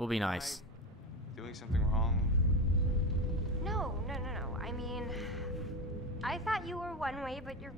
We'll be nice. Doing something wrong? No, no, no, no. I mean, I thought you were one way, but you're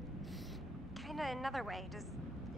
kind of another way. Does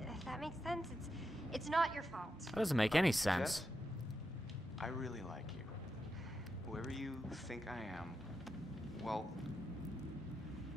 if that make sense? It's it's not your fault. That doesn't make uh, any sense. Jess, I really like you. Whoever you think I am, well,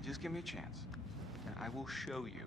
just give me a chance, and I will show you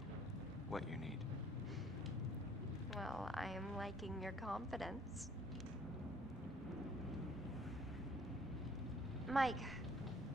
what you need. Well, I am liking your confidence. Mike,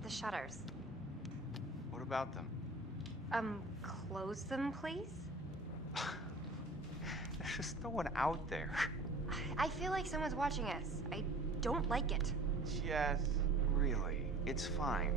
the shutters. What about them? Um, close them, please? There's just no one out there. I feel like someone's watching us. I don't like it. Jess, really, it's fine.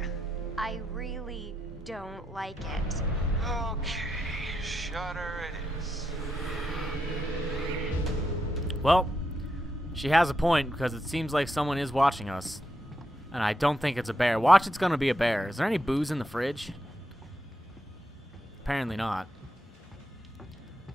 I really don't like it. Okay, shutter it is. Well, she has a point because it seems like someone is watching us. And I don't think it's a bear. Watch, it's going to be a bear. Is there any booze in the fridge? Apparently not.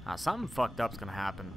Ah, something fucked up's going to happen.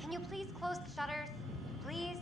Can you please close the shutters? Please?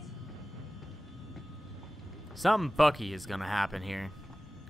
Something Bucky is going to happen here.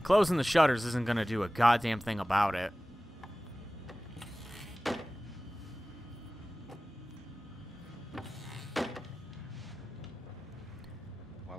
Closing the shutters isn't going to do a goddamn thing about it.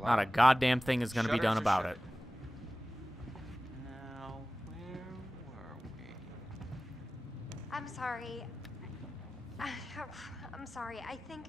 Well, Not a goddamn thing is going to be done about shuttered. it. Now, where were we? I'm sorry. I'm sorry. I think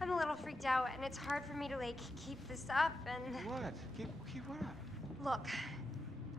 I'm a little freaked out, and it's hard for me to, like, keep this up, and... What? Keep, keep what up? Look,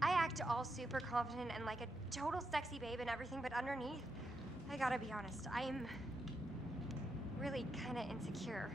I act all super confident and like a total sexy babe and everything, but underneath, I gotta be honest, I'm really kind of insecure.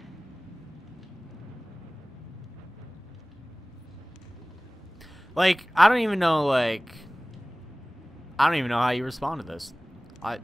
Like, I don't even know, like... I don't even know how you respond to this. I...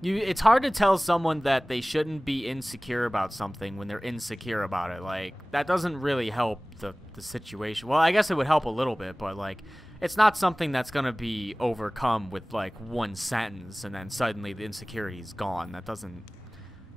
You, it's hard to tell someone that they shouldn't be insecure about something when they're insecure about it. Like, that doesn't really help the, the situation. Well, I guess it would help a little bit, but, like, it's not something that's going to be overcome with, like, one sentence and then suddenly the insecurity is gone. That doesn't...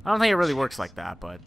I don't think it really works like that, but...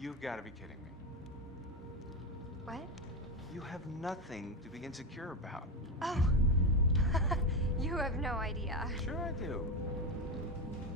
You've got to be kidding me. What? You have nothing to be insecure about. Oh, you have no idea. Sure I do.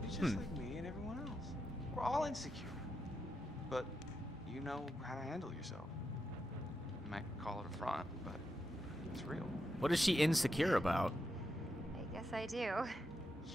You're just Hmm. like me and everyone else. We're all insecure. But you know how to handle yourself. You might call it a front, but it's real. What is she insecure about? I guess I do.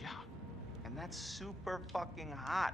Yeah. And that's super fucking hot.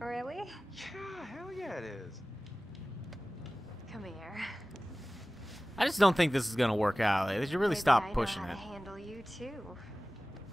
Really? Yeah, hell yeah it is. Come here. I just don't think this is gonna work out. Like, they should really Maybe stop I know pushing how it. to handle you too.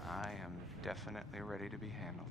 I am definitely ready to be handled.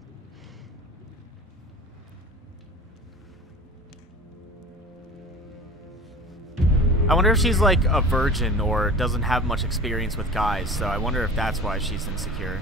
I wonder if she's like a virgin or doesn't have much experience with guys, so I wonder if that's why she's insecure.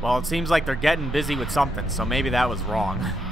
Well, it seems like they're getting busy with something, so maybe that was wrong.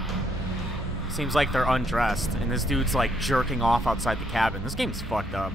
seems like they're undressed, and this dude's like jerking off outside the cabin. This game's fucked up.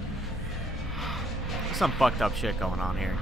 There's some fucked up shit going on here.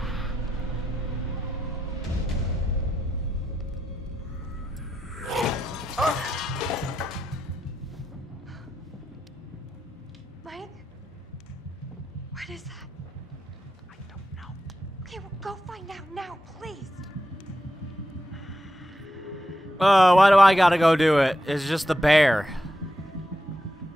Oh, why do I gotta go do it? It's just the bear.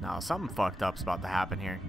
No, something fucked up's about to happen here.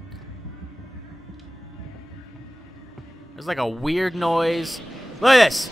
There's like a weird noise. Look at this!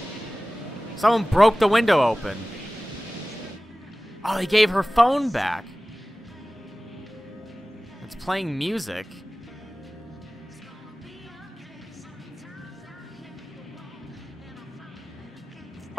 Someone broke the window open. Oh, they gave her phone back. It's playing music.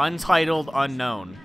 Untitled Unknown.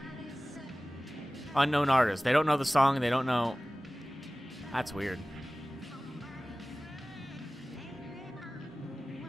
Unknown artist. They don't know the song. They don't know. That's weird.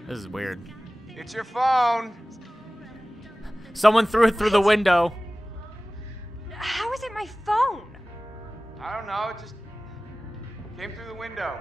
This is weird. It's your phone. Someone threw it through the window. How is it my phone? I don't know. It just came through the window.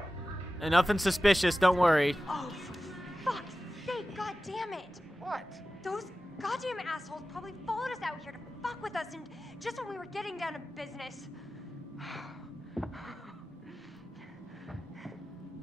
And nothing suspicious. Don't worry. Oh, for fuck's sake, god damn it. What? Those goddamn assholes probably followed us out here to fuck with us and just when we were getting down to business.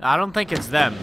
I don't think it's them.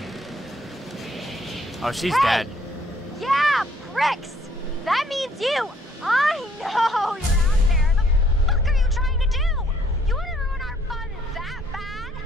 Oh, she's Hey! dead. Yeah, pricks! That means you! I know you're out there! The fuck are you trying to do? You wanna ruin our fun that bad?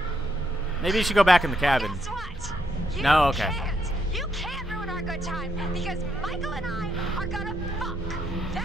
Maybe you should go back in the cabin. Guess what? You No, okay. Can't. You can't ruin our good time because Michael and I are gonna fuck.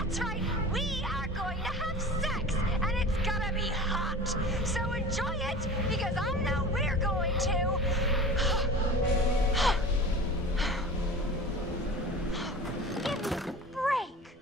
That's right. We are going to have sex, and it's gonna be hot. So enjoy it because I know we're going to. Give me a break.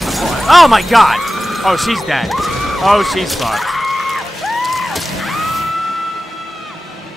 Oh my god! Oh, she's dead. Oh, she's fucked.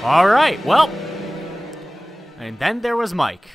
Alright, well. And then there was Mike.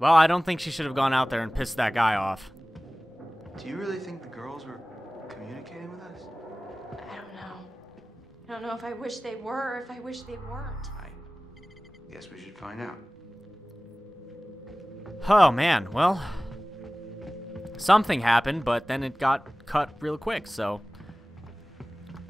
Well, I don't think she should have gone out there and pissed that guy off. Do you really think the girls were communicating with us? I don't know. I don't know if I wish they were or if I wish they weren't. I guess we should find out. Oh man, well. Something happened, but then it got cut real quick, so.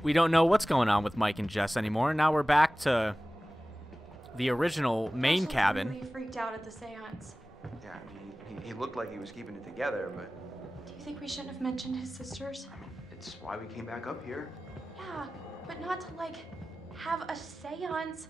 We don't know what's going on with Mike and Jess anymore. Now we're back to the original main Marshall cabin. Really freaked out at the seance. Yeah, I mean, he, he looked like he was keeping it together, but Do you think we shouldn't have mentioned his sisters? It's why we came back up here. Yeah, but not to like have a seance.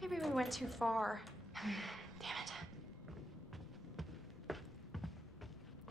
Maybe we went too far. Damn it.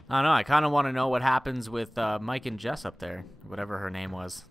I don't know. I kind of want to know what happens with uh, Mike and Jess up there, whatever her name was.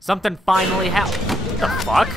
Something finally happened. What the fuck?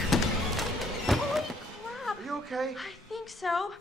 Holy crap! Are you okay? I think so.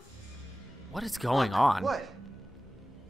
What is going on? What?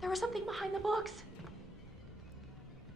There was something behind the books.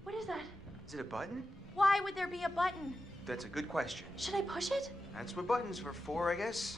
What is that? Is it a button? Why would there be a button? That's a good question. Should I push it? That's what buttons are for, I guess.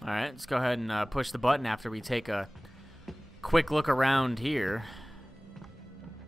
All right, let's go ahead and uh, push the button after we take a quick look around here.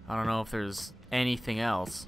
I don't know if there's anything else.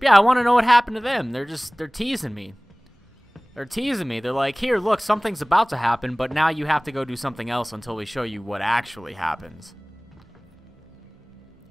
But yeah, I want to know what happened to them. They're just they're teasing me. They're teasing me. They're like, "Here, look, something's about to happen, but now you have to go do something else until we show you what actually happens."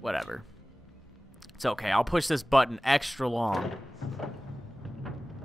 Whatever. It's okay. I'll push this button extra long.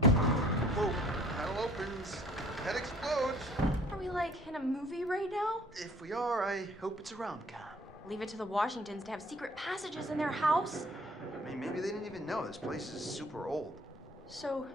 Whoa, panel opens. Head explodes. Are we like in a movie right now? If we are, I hope it's a rom-com. Leave it to the Washingtons to have secret passages in their house? I mean, maybe they didn't even know this place is super old. So,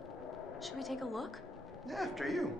should we take a look? Yeah, after you.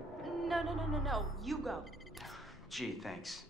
No, no, no, no, no. You go. Gee, thanks.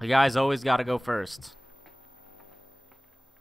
The guy's always got to go first.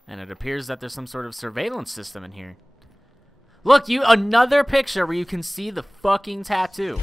And it appears that there's some sort of surveillance system in here. Look, you another picture where you can see the fucking tattoo.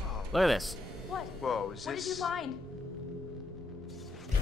Whoa. Look at this. What? Whoa, is What this? did you find?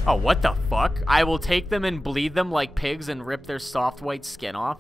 Oh, what the fuck? I will take them and bleed them like pigs and rip their soft white skin off.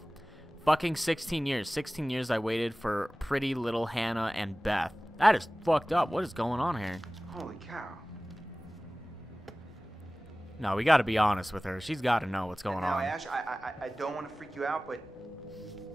Fucking 16 years. 16 years I waited for pretty little Hannah and Beth. That is fucked up. What is going on here? Holy cow. No, we gotta be honest with her. She's gotta know what's going now, on. Ash, I, I, I don't want to freak you out, but,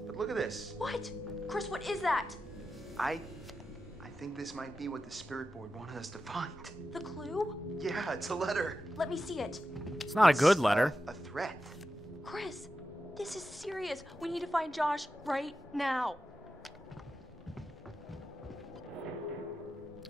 but look at this. What? Chris, what is that? I, I think this might be what the spirit board wanted us to find. The clue? Yeah, it's a letter. Let me see it. It's not a good letter. A, a threat. Chris, this is serious. We need to find Josh right now.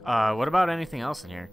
Uh, what about anything else in here?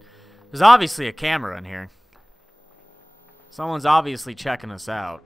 There's obviously a camera in here. Someone's obviously checking us out.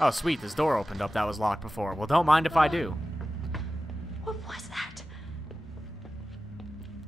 Oh, sweet. This door opened up that was locked before. Well, don't mind if I do. What was that?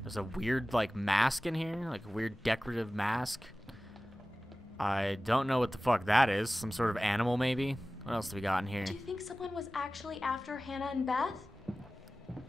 There's a weird, like, mask in here. Like, a weird decorative mask. I don't know what the fuck that is. Some sort of animal, maybe? What else do we got in here? Do you think someone was actually after Hannah and Beth?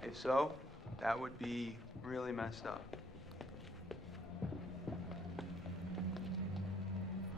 If so, that would be really messed up.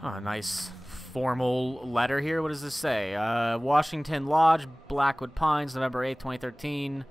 Oh, a nice formal letter here. What does this say? Uh, Washington Lodge, Blackwood Pines, November 8th, 2013.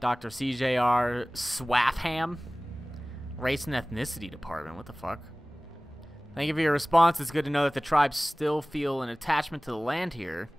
Dr. CJR Swaffham. Race and Ethnicity Department. What the fuck? Thank you for your response. It's good to know that the tribes still feel an attachment to the land here,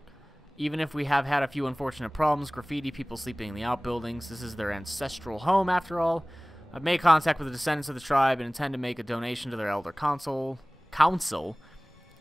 Even if we have had a few unfortunate problems, graffiti, people sleeping in the outbuildings, this is their ancestral home after all. I've made contact with the descendants of the tribe and intend to make a donation to their elder council. Council.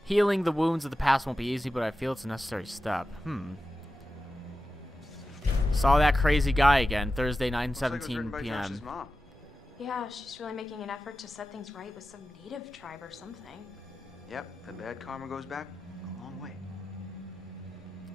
Healing the wounds of the past won't be easy, but I feel it's a necessary step. Hmm. Saw that crazy guy again, Thursday, Looks like it was 9:17 written by Josh's p.m. mom. Yeah, she's really making an effort to set things right with some native tribe or something. Yep, the bad karma goes back a long way.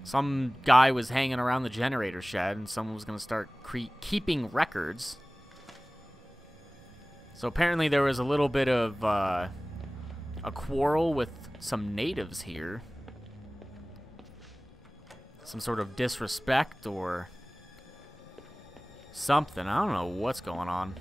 Some guy was hanging around the generator shed, and someone was going to start cre keeping records. So apparently there was a little bit of uh, a quarrel with some natives here. Some sort of disrespect or something. I don't know what's going on.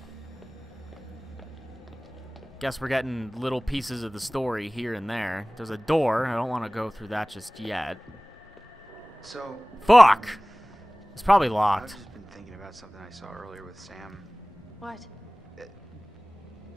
Guess we're getting little pieces of the story here and there. There's a door. I don't want to go through that just yet. So, Fuck! It's probably locked. I've just been thinking about something I saw earlier with Sam. What?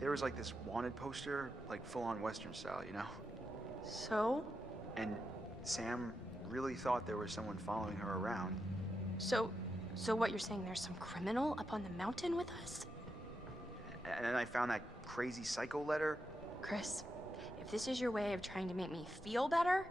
There was like this wanted poster, like full on Western style, you know? So? And Sam really thought there was someone following her around. So, so what you're saying? There's some criminal up on the mountain with us? And then I found that crazy psycho letter. Chris, if this is your way of trying to make me feel better,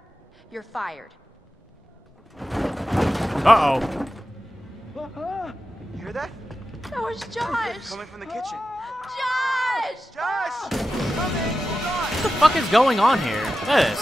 you're fired. Uh-oh. You hear that? That was Josh! Coming from the kitchen. Josh! Josh! Coming! Hold What the fuck is going on here? Look at this.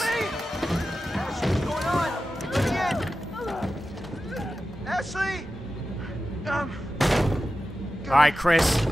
Ashley, what's going on? Let me in! Ashley! Um. Alright, Chris.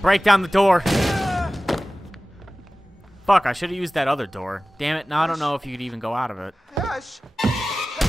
Break down the door. Fuck, I should have used that other door. Damn it, now I don't know if you could even go out of it.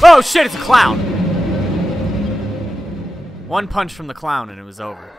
Oh shit, it's a clown! One punch from the clown and it was over.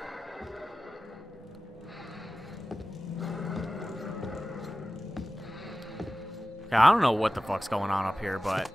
Yeah, I don't know what the fuck's going on up here, but...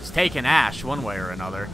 It's taking Ash one way or another.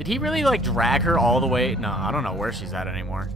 Did he really, like, drag her all the way? No, I don't know where she's at anymore.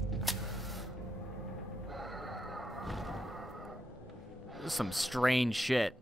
This is some strange shit.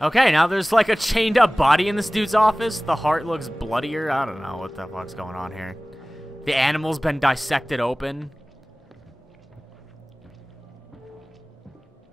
Okay, now there's like a chained up body in this dude's office. The heart looks bloodier. I don't know what the fuck's going on here. The animal's been dissected open.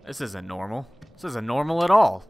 This isn't normal. This isn't normal at all.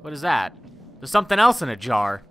What is that? There's something else in a jar.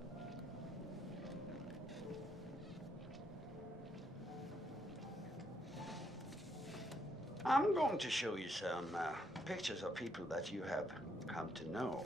I'm going to show you some uh, pictures of people that you have come to know.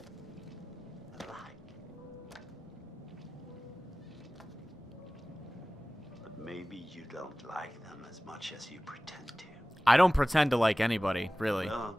Like. But maybe you don't like them as much as you pretend to. I don't pretend to like anybody, really. Well,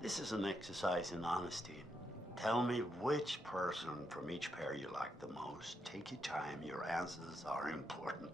this is an exercise in honesty. Tell me which person from each pair you like the most. Take your time, your answers are important.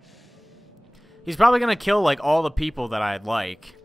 He's probably gonna kill like all the people that I'd like.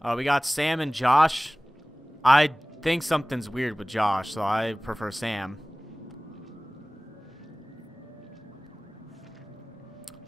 Uh, we got Sam and Josh. I think something's weird with Josh, so I prefer Sam.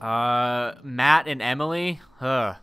Uh, Matt and Emily. Huh.